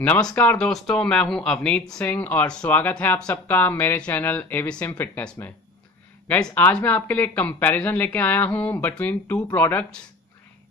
नमस्कार दोस्तों, मैं हूँ अवनीत सिंह और स्वागत है आप सबका मेरे चैनल एविसिम फिटनेस में। गाइज़ आज मैं आपके लिए कंपैरिजन लेके आया हूँ बिटवीन टू प्रोडक्ट्स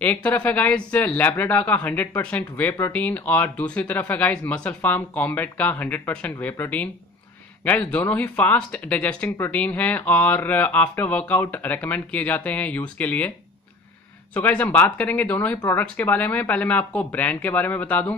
एक तरफ़ है गाइज़ लेब्रेडा का 100% परसेंट वे प्रोटीन और दूसरी तरफ़ है गाइज़ मसल फार्म कॉम्बेट का 100% परसेंट वे प्रोटीन गाइज़ दोनों ही फास्ट डाइजेस्टिंग प्रोटीन हैं और आफ्टर वर्कआउट रिकमेंड किए जाते हैं यूज़ के लिए। सो so गाइज़ हम बात करेंगे दोनों ही प्रोडक्ट्स के बारे में। पहले मैं आपको ब्रांड के बारे में बता दूँ।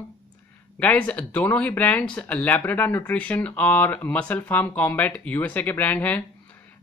गाइज़ दोनों ही ब्रांड्स लेब्रेडा न्यूट्रिशन और मसल फार्म कॉम्बैट यूएसए के ब्रांड हैं।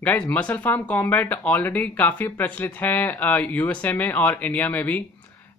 Guys muscle farm combat already काफ़ी प्रचलित है यूएसए में और इंडिया में भी।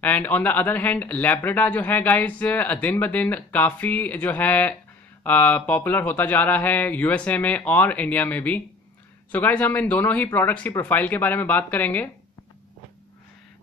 And on the other hand Labrada जो है गाइज़ दिन ब दिन काफ़ी जो है पॉपुलर होता जा रहा है यूएसए में और इंडिया में भी। सो so गाइज़ हम इन दोनों ही प्रोडक्ट्स की प्रोफ़ाइल के बारे में बात करेंगे।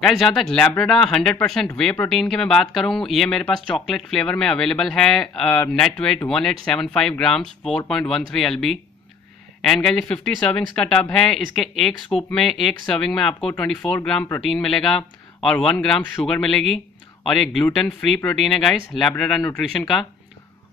गाइस जहाँ तक लैब्रेडा 100 परसेंट वे प्रोटीन की मैं बात करूँ, ये मेरे पास चॉकलेट फ्लेवर में अवेलेबल है net weight 1875 grams 4.13 LB and guys ये 50 सर्विंग्स का टब है, इसके एक स्कूप में, एक सर्विंग में आपको 24 ग्राम प्रोटीन मिलेगा और 1 ग्राम शुगर मिलेगी और ये ग्लूटन फ्री प्रोटीन है गाइज़ लैब्रेडा न्यूट्रिशन का।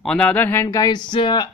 On the other hand guys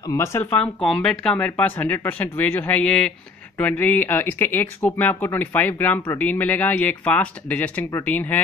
muscle farm combat का मेरे पास 100 परसेंट वे जो है, ये ट्वेंटी इसके एक स्कूप में आपको 25 ग्राम प्रोटीन मिलेगा। ये एक फास्ट डाइजेस्टिंग प्रोटीन है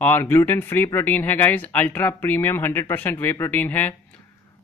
और ग्लूटेन फ्री प्रोटीन है guys ultra premium 100 percent whey protein है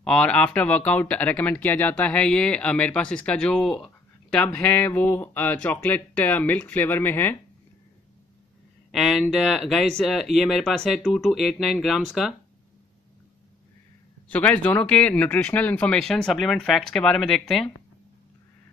और आफ्टर वर्कआउट रेकमेंड किया जाता है। ये मेरे पास इसका जो टब है, वो चॉकलेट मिल्क फ्लेवर में है। एंड गाइज़ ये मेरे पास है two two eight nine grams का। सो so गाइज़ दोनों के न्यूट्रिशनल इन्फॉर्मेशन सप्लीमेंट फैक्ट्स के बारे में देखते हैं।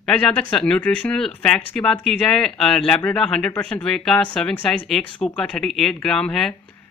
गाइस, जहाँ तक न्यूट्रिशनल फैक्ट्स की बात की जाए लेब्रेडा 100 परसेंट वे का सर्विंग साइज़ एक स्कूप का 38 ग्राम है।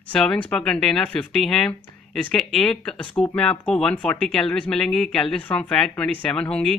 सर्विंग्स पर कंटेनर 50 हैं। इसके एक स्कूप में आपको 140 कैलोरीज मिलेंगी। कैलोरीज फ्रॉम फैट 27 होंगी।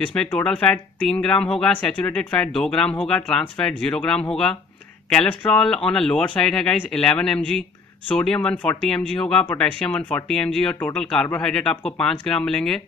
जिसमें टोटल फैट तीन ग्राम होगा सेचुरेटेड फैट दो ग्राम होगा ट्रांस फैट ज़ीरो ग्राम होगा। Cholesterol on a lower side है guys eleven M sodium 140 M होगा पोटेशियम 140 एम और टोटल कार्बोहाइड्रेट आपको पाँच ग्राम मिलेंगे।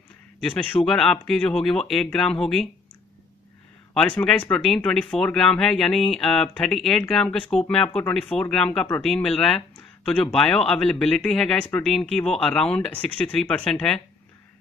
जिसमें शुगर आपकी जो होगी वो एक ग्राम होगी। और इसमें गाइस प्रोटीन 24 ग्राम है यानी थर्टी एट ग्राम के स्कूप में आपको 24 ग्राम का प्रोटीन मिल रहा है। तो जो बायो अवेलेबिलिटी है गाइस प्रोटीन की वो अराउंड 63 परसेंट है।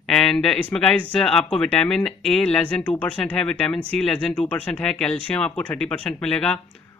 एंड इसमें गाइज़ आपको vitamin A less than two percent है vitamin C less than two percent है कैल्शियम आपको थर्टी परसेंट मिलेगा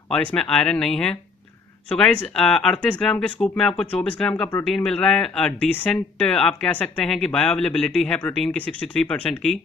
और इसमें आयरन नहीं है। सो गाइज़ अड़तीस ग्राम के स्कूप में आपको 24 ग्राम का प्रोटीन मिल रहा है। डिसेंट uh, आप कह सकते हैं कि बायो अवेलेबिलिटी है प्रोटीन की 63 परसेंट की।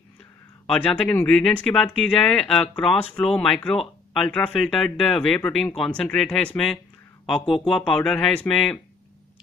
और जहाँ तक इंग्रेडिएंट्स की बात की जाए cross flow micro ultra filtered whey protein concentrate है इसमें, और कोकोआ पाउडर है इसमें,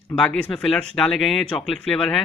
बाकी इसमें फिलर्स डाले गए हैं चॉकलेट फ्लेवर है।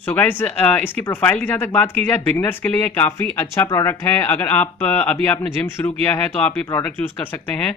सो so गाइज़ इसकी प्रोफ़ाइल की जहाँ तक बात की जाए बिगनर्स के लिए काफ़ी अच्छा प्रोडक्ट है। अगर आप अभी आपने जिम शुरू किया है तो आप ये प्रोडक्ट यूज़ कर सकते हैं।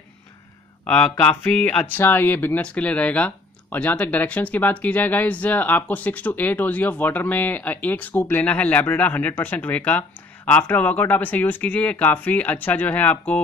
काफ़ी अच्छा ये बिगनर्स के लिए रहेगा। और जहाँ तक डायरेक्शंस की बात की जाए गाइज़ आपको six to eight OZ of water में एक स्कूप लेना है लेब्रेडा हंड्रेड परसेंट वे का। आफ्टर वर्कआउट आप इसे यूज़ कीजिए, ये काफ़ी अच्छा जो है आपको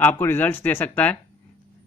आपको रिजल्ट्स दे सकता है।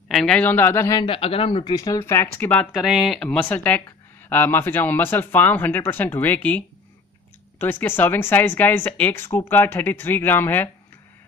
And guys on the other hand अगर हम न्यूट्रिशनल फैक्ट्स की बात करें मसल टैक माफ़ी चाहूँगा muscle farm hundred percent whey की तो इसके सर्विंग साइज़ गाइज़ एक स्कूप का थर्टी थ्री ग्राम है।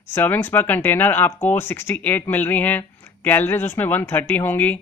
सर्विंग्स पर कंटेनर आपको सिक्सटी एट मिल रही हैं। कैलरीज उसमें वन थर्टी होंगी।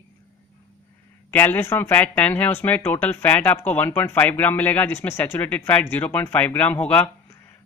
कैलोरीज फ्रॉम फैट टेन है उसमें. टोटल फैट आपको 1.5 ग्राम मिलेगा, जिसमें सेचुरेटेड फैट 0.5 ग्राम होगा.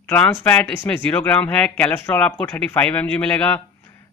ट्रांस फैट इसमें ज़ीरो ग्राम है. कैलेस्ट्रॉल आपको 35 फाइव मिलेगा,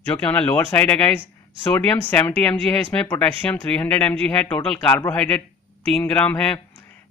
जो कि ऑन लोअर साइड है गाइज़ सोडियम 70 एम है इसमें. पोटेशियम 300 हंड्रेड है. टोटल कार्बोहाइड्रेट तीन ग्राम है,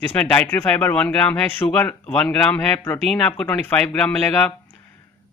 जिसमें डाइट्री फाइबर वन ग्राम है. शुगर वन ग्राम है. प्रोटीन आपको ट्वेंटी फाइव ग्राम मिलेगा.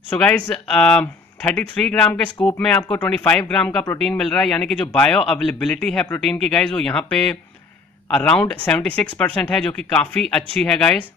So so guys thirty three gram के स्कूप में आपको ट्वेंटी फाइव ग्राम का प्रोटीन मिल रहा है, यानी कि जो बायो अवेलेबिलिटी है प्रोटीन की गाइज़ वो यहाँ पे अराउंड सेवेंटी सिक्स परसेंट है, जो कि काफ़ी अच्छी है गाइज़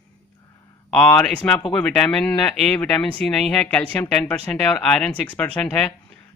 और इसमें आपको कोई विटामिन ए विटामिन सी नहीं है कैल्शियम टेन परसेंट है और आयरन सिक्स परसेंट है।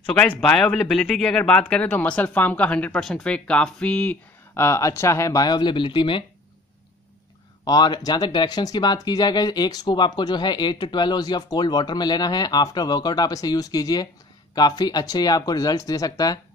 सो गाइज़ बायो अवेलेबिलिटी की अगर बात करें तो मसल फार्म का हंड्रेड परसेंट वे काफ़ी अच्छा है बायो अवेलेबिलिटी में। और जहाँ तक डायरेक्शंस की बात की जाएगा एक स्कूप आपको जो है eight to twelve OZ of cold water में लेना है। आफ्टर वर्कआउट आप इसे यूज़ कीजिए। काफ़ी अच्छे ये आपको रिजल्ट्स दे सकता है।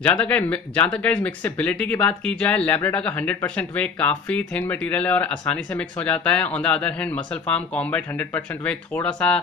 जहाँ तक जहाँ तक गाइज़ मिक्सेबिलिटी की बात की जाए लेब्रेडा का 100 परसेंट वे काफ़ी थिन मटेरियल है और आसानी से मिक्स हो जाता है। On the other hand muscle farm combat 100 percent whey थोड़ा सा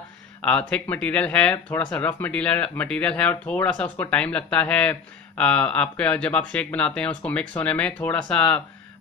थिक मटेरियल है, थोड़ा सा रफ मटेरियल मटेरियल है और थोड़ा सा उसको टाइम लगता है। आपका जब आप शेक बनाते हैं, उसको मिक्स होने में थोड़ा सा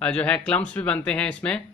जो है क्लम्स भी बनते हैं इसमें।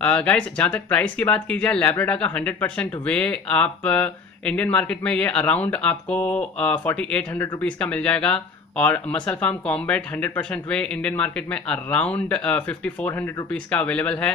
गाइस जहाँ तक प्राइस की बात की जाए लेब्रेडा का 100 परसेंट वे आप इंडियन मार्केट में ये अराउंड आपको फोर्टी एट हंड्रेड रुपीज़ का मिल जाएगा। और muscle farm combat 100 percent whey Indian market में around fifty four hundred rupees का अवेलेबल है।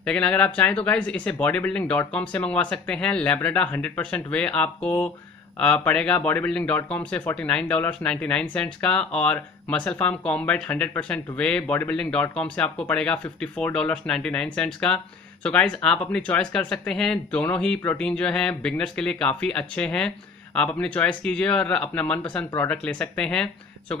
लेकिन अगर आप चाहें तो गाइज़ इसे बॉडी बिल्डिंग डॉट कॉम से मंगवा सकते हैं। लेब्रेडा हंड्रेड परसेंट वे आपको पड़ेगा बॉडी बिल्डिंग डॉट कॉम से forty nine dollar ninety nine cents का और muscle farm combat hundred percent whey bodybuilding dot com से आपको पड़ेगा fifty four dollar ninety nine cents का। सो so गाइज़ आप अपनी चॉइस कर सकते हैं। दोनों ही प्रोटीन जो है बिगनर्स के लिए काफ़ी अच्छे हैं। आप अपनी चॉइस कीजिए और अपना मनपसंद प्रोडक्ट ले सकते हैं। सो so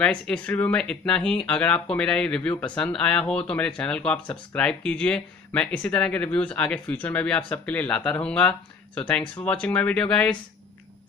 गाइस इस रिव्यू में इतना ही। अगर आपको मेरा ये रिव्यू पसंद आया हो तो मेरे चैनल को आप सब्सक्राइब कीजिए। मैं इसी तरह के रिव्यूज़ आगे फ्यूचर में भी आप सबके लिए लाता रहूँगा। So thanks for watching my video guys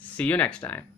see you next time